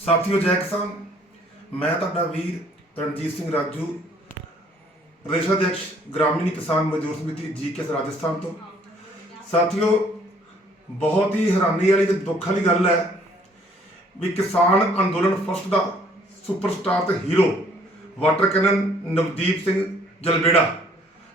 ਸਾਥੀਓ ਜੈ ਕਿਸਾਨ, ਮੈਂ ਤੁਹਾਡਾ ਵੀਰ ਰਣਜੀਤ ਸਿੰਘ ਰਾਜੂ, ਪ੍ਰਦੇਸ਼ ਅਧਿਕਸ਼ ਗ੍ਰਾਮੀਣ ਕਿਸਾਨ ਮਜ਼ਦੂਰ ਸਮਿਤੀ ਜੀਕੇਐਸ ਰਾਜਸਥਾਨ ਤੋਂ। ਸਾਥੀਓ, ਬਹੁਤ ਹੀ ਹੈਰਾਨੀ ਵਾਲੀ ਤੇ ਦੁੱਖ ਵਾਲੀ ਗੱਲ ਹੈ ਵੀ ਕਿਸਾਨ ਅੰਦੋਲਨ ਫਸਟ ਦਾ ਸੁਪਰਸਟਾਰ ਤੇ hero water cannon Navdeep Singh Jalbera,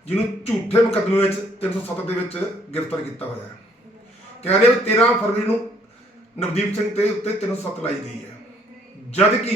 ਜਿਹਨੂੰ ਝੂਠੇ ਮੁਕੱਦਮੇ ਵਿੱਚ 307 ਦੇ ਵਿੱਚ ਗ੍ਰਿਫਤਾਰ ਕੀਤਾ ਹੋਇਆ ਹੈ। ਕਹਿ ਰਹੇ ਵੀ 13 ਫਰਵਰੀ ਨੂੰ ਨਵਦੀਪ ਸਿੰਘ ਤੇ ਉੱਤੇ 307 ਲਾਈ ਗਈ ਹੈ। ਜਦ ਕਿ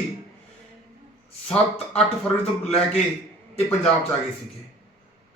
7-8 ਫਰਵਰੀ ਤੋਂ ਲੈ ਕੇ ਇਹ ਪੰਜਾਬ ਚ ਆ ਗਏ ਸੀਗੇ।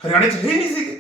ਹਰਿਆਣੇ ਚ ਹੈ ਹੀ ਨਹੀਂ ਸੀਗੇ,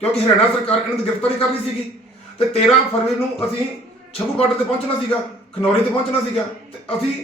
ਕਿਉਂਕਿ ਹਰਿਆਣਾ ਸਰਕਾਰ ਇਹਨਾਂ ਦੀ ਗ੍ਰਿਫਤਾਰੀ ਕਰ ਰਹੀ ਸੀਗੀ ਤੇ 13 ਫਰਵਰੀ ਨੂੰ ਅਸੀਂ ਛੰਭੂ ਬਾਰਡਰ ਤੇ ਪਹੁੰਚਣਾ ਸੀਗਾ, ਖਨੌਰੀ ਤੇ ਪਹੁੰਚਣਾ ਸੀਗਾ ਤੇ ਅਸੀਂ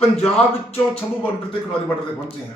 ਪੰਜਾਬ ਵਿੱਚੋਂ ਛੰਭੂ ਬਾਰਡਰ ਤੇ ਖਨੌਰੀ ਬਾਰਡਰ ਤੇ ਪਹੁੰਚੇ ਹਾਂ।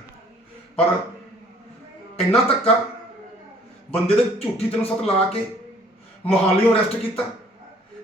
ਪਰ ਇੰਨਾ ਧੱਕਾ ਬੰਦੇ ਦੇ ਝੂਠੀ 307 ਲਾ ਕੇ ਮੋਹਾਲੀੋਂ ਅਰੈਸਟ ਕੀਤਾ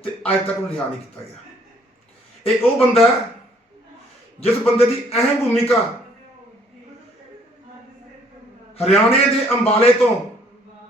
ਤੇ ਅੱਜ ਤੱਕ ਉਹਨੂੰ ਰਿਹਾ ਨਹੀਂ ਕੀਤਾ ਗਿਆ। ਇਹ ਉਹ ਬੰਦਾ ਜਿਸ ਬੰਦੇ ਦੀ ਅਹਿਮ ਭੂਮਿਕਾ ਹਰਿਆਣੇ ਦੇ ਅੰਬਾਲੇ ਤੋਂ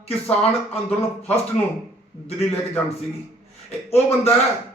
ਕਿਸਾਨ ਅੰਦੋਲਨ ਫਸਟ ਨੂੰ ਦਿੱਲੀ ਲੈ ਕੇ ਜਾਣ ਸੀਗੀ। ਇਹ ਉਹ ਬੰਦਾ ਹੈ,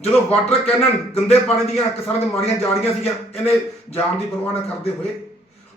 ਜਦੋਂ ਵਾਟਰ ਕੈਨਨ ਗੰਦੇ ਪਾਣੀ ਦੀਆਂ ਕਿਸਾਨਾਂ ਦੇ ਮਾਰੀਆਂ ਜਾ ਰਹੀਆਂ ਸੀਗੀਆਂ, ਇਹਨੇ ਜਾਨ ਦੀ ਪਰਵਾਹ ਨਾ ਕਰਦੇ ਹੋਏ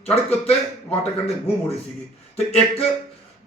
ਚੜ੍ਹ ਕੇ ਉੱਤੇ ਵਾਟਰ ਕੈਨਨ ਦੇ ਮੂੰਹ ਮੋੜੇ ਸੀਗੇ ਤੇ ਇੱਕ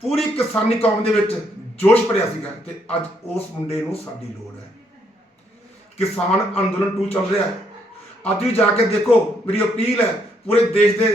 ਪੂਰੀ ਕਿਸਾਨੀ ਕੌਮ ਦੇ ਵਿੱਚ ਜੋਸ਼ ਭਰਿਆ ਸੀਗਾ ਤੇ ਅੱਜ ਉਸ ਮੁੰਡੇ ਨੂੰ ਸਾਡੀ ਲੋੜ ਹੈ। ਕਿਸਾਨ ਅੰਦੋਲਨ 2 ਚੱਲ ਰਿਹਾ ਹੈ। ਅੱਜ ਵੀ ਜਾ ਕੇ ਦੇਖੋ, ਮੇਰੀ ਅਪੀਲ ਹੈ ਪੂਰੇ ਦੇਸ਼ ਦੇ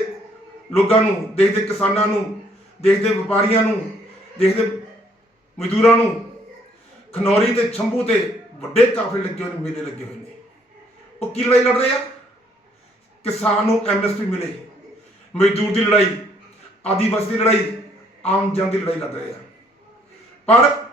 ਲੋਕਾਂ ਨੂੰ, ਦੇਸ਼ ਦੇ ਕਿਸਾਨਾਂ ਨੂੰ, ਦੇਸ਼ ਦੇ ਵਪਾਰੀਆਂ ਨੂੰ, ਦੇਸ਼ ਦੇ ਮਜ਼ਦੂਰਾਂ ਨੂੰ, ਖਨੌਰੀ ਤੇ ਛੰਭੂ ਤੇ ਵੱਡੇ ਕਾਫਲੇ ਲੱਗੇ ਹੋਏ ਨੇ, ਮੇਲੇ ਲੱਗੇ ਹੋਏ ਨੇ। ਉਹ ਕੀ ਲੜਾਈ ਲੜ ਰਹੇ ਆ? ਕਿਸਾਨ ਨੂੰ ਐਮਐਸਪੀ ਮਿਲੇ, ਮਜ਼ਦੂਰ ਦੀ ਲੜਾਈ, ਆਦੀਵਾਸੀ ਦੀ ਲੜਾਈ, ਆਮ ਜਨ ਦੀ ਲੜਾਈ ਲੜ ਰਹੇ ਆ। ਪਰ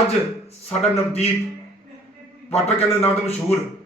ਅੱਜ ਸਾਡਾ ਨਵਦੀਪ ਵਾਟਰ ਕੈਨਲ ਨਾਮ 'ਤੇ ਮਸ਼ਹੂਰ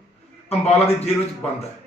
ਅੰਬਾਲਾ ਦੀ ਜੇਲ੍ਹ ਵਿੱਚ ਬੰਦ ਹੈ।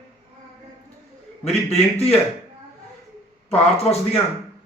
ਮੇਰੀ ਬੇਨਤੀ ਹੈ ਭਾਰਤ ਵਰਸ਼ ਦੀਆਂ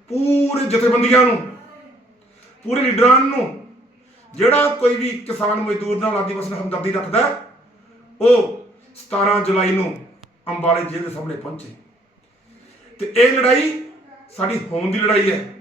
ਪੂਰੇ ਜਥੇਬੰਦੀਆਂ ਨੂੰ, ਪੂਰੇ ਲੀਡਰਾਂ ਨੂੰ, ਜਿਹੜਾ ਕੋਈ ਵੀ ਕਿਸਾਨ ਮਜ਼ਦੂਰ ਨਾਲ ਆਦੀਵਾਸੀ ਨਾਲ ਹਮਦਰਦੀ ਰੱਖਦਾ ਉਹ 17 ਜੁਲਾਈ ਨੂੰ ਅੰਬਾਲੇ ਜੇਲ੍ਹ ਦੇ ਸਾਹਮਣੇ ਪਹੁੰਚੇ। ਤੇ ਇਹ ਲੜਾਈ ਸਾਡੀ ਹੋਣ ਦੀ ਲੜਾਈ ਹੈ।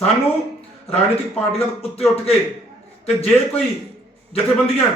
ਸਾਨੂੰ ਰਾਜਨੀਤਿਕ ਪਾਰਟੀਆਂ ਤੋਂ ਉੱਤੇ ਉੱਠ ਕੇ ਤੇ ਜੇ ਕੋਈ ਜਥੇਬੰਦੀਆਂ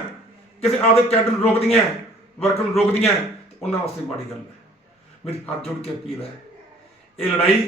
ਕਿਸੇ ਆਪਦੇ ਕੈਡਰ ਨੂੰ ਰੋਕਦੀਆਂ ਵਰਕਰ ਨੂੰ ਰੋਕਦੀਆਂ ਉਹਨਾਂ ਵਾਸਤੇ ਮਾੜੀ ਗੱਲ ਹੈ। ਮੇਰੀ ਹੱਥ ਜੋੜ ਕੇ ਅਪੀਲ ਹੈ, ਇਹ ਲੜਾਈ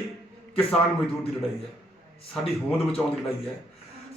ਕਿਸਾਨ ਮਜ਼ਦੂਰ ਦੀ ਲੜਾਈ ਹੈ, ਸਾਡੀ ਹੋਂਦ ਬਚਾਉਣ ਦੀ ਲੜਾਈ ਹੈ,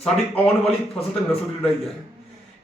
ਸਾਡੀ ਆਉਣ ਵਾਲੀ ਫਸਲ ਤੇ ਨਸਲ ਦੀ ਲੜਾਈ ਹੈ।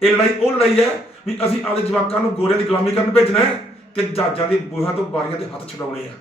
ਇਹ ਲੜਾਈ ਉਹ ਲੜਾਈ ਹੈ ਵੀ ਅਸੀਂ ਆਪਦੇ ਜਵਾਕਾਂ ਨੂੰ ਗੋਰਿਆਂ ਦੀ ਗੁਲਾਮੀ ਕਰਨ ਭੇਜਣਾ ਹੈ ਕਿ ਜਹਾਜ਼ਾਂ ਦੇ ਬੂਹਾਂ ਤੋਂ ਬਾਰੀਆਂ ਦੇ ਹੱਥ ਛਡਾਉਣੇ ਆ।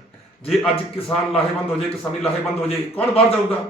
ਜੇ ਅੱਜ ਕਿਸਾਨ ਲਾਹੇਵੰਦ ਹੋ ਜੇ, ਕਿਸਾਨੀ ਲਾਹੇਵੰਦ ਹੋ ਜੇ, ਕੌਣ ਬਾਹਰ ਜਾਊਗਾ?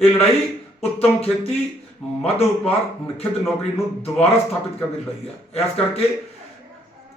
ਇਹ ਲੜਾਈ ਉੱਤਮ ਖੇਤੀ, ਮੱਧ ਵਪਾਰ ਨਿਖਿਤ ਨੌਕਰੀ ਨੂੰ ਦੁਬਾਰਾ ਸਥਾਪਿਤ ਕਰਨ ਦੀ ਲੜਾਈ ਹੈ। ਇਸ ਕਰਕੇ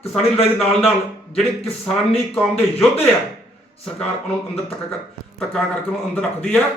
ਕਿਸਾਨੀ ਲੜਾਈ ਦੇ ਨਾਲ ਨਾਲ ਜਿਹੜੇ ਕਿਸਾਨੀ ਕੌਮ ਦੇ ਯੋਧੇ ਆ, ਸਰਕਾਰ ਉਹਨਾਂ ਨੂੰ ਅੰਦਰ ਧੱਕਾ ਕਰ ਧੱਕਾ ਕਰਕੇ ਉਹਨਾਂ ਨੂੰ ਅੰਦਰ ਰੱਖਦੀ ਹੈ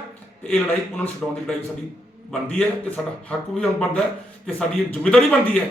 ਤੇ ਇਹ ਲੜਾਈ ਉਹਨਾਂ ਨੂੰ ਛਡਾਉਣ ਦੀ ਲੜਾਈ ਸਾਡੀ ਬਣਦੀ ਹੈ ਤੇ ਸਾਡਾ ਹੱਕ ਵੀ ਬਣਦਾ ਹੈ ਤੇ ਸਾਡੀ ਜ਼ਿੰਮੇਵਾਰੀ ਬਣਦੀ ਹੈ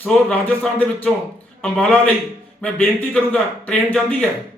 ਸੋ ਰਾਜਸਥਾਨ ਦੇ ਵਿੱਚੋਂ ਅੰਬਾਲਾ ਲਈ ਮੈਂ ਬੇਨਤੀ ਕਰੂੰਗਾ, ਟ੍ਰੇਨ ਜਾਂਦੀ ਹੈ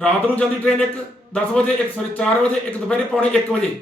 ਰਾਤ ਨੂੰ ਜਾਂਦੀ ਟ੍ਰੇਨ ਇੱਕ 10 ਵਜੇ ਇੱਕ, ਸਵੇਰੇ 4 ਵਜੇ ਇੱਕ, ਦੁਪਹਿਰੇ ਪੌਣੇ 1 ਵਜੇ।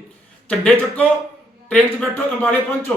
ਝੰਡੇ ਚੱਕੋ, ਟ੍ਰੇਨ 'ਚ ਬੈਠੋ, ਅੰਬਾਲੇ ਪਹੁੰਚੋ।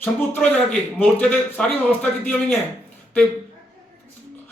ਸ਼ੰਭੂ ਜਾ ਕੇ ਮੋਰਚੇ ਤੇ ਸਾਰੀ ਵਿਵਸਥਾ ਕੀਤੀ ਹੋਈ ਹੈ ਤੇ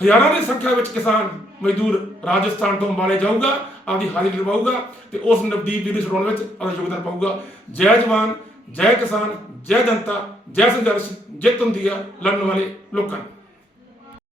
ਹਜ਼ਾਰਾਂ ਦੀ ਸੰਖਿਆ ਵਿੱਚ ਕਿਸਾਨ ਮਜ਼ਦੂਰ ਰਾਜਸਥਾਨ ਤੋਂ ਅੰਬਾਲੇ ਜਾਊਗਾ, ਆਪਦੀ ਹਾਜ਼ਰੀ ਲਵਾਊਗਾ ਤੇ ਉਸ ਨਵਦੀਪ ਜੀ ਨੂੰ ਛਡਾਉਣ ਵਿੱਚ ਆਪਦਾ ਯੋਗਦਾਨ ਪਾਊਗਾ। ਜੈ ਜਵਾਨ, ਜੈ ਕਿਸਾਨ, ਜੈ ਜਨਤਾ, ਜੈ ਸੰਘਰਸ਼, ਜਿੱਤ ਹੁੰਦੀ ਆ ਲੜਨ ਵਾਲੇ ਲੋਕਾਂ ਨੂੰ।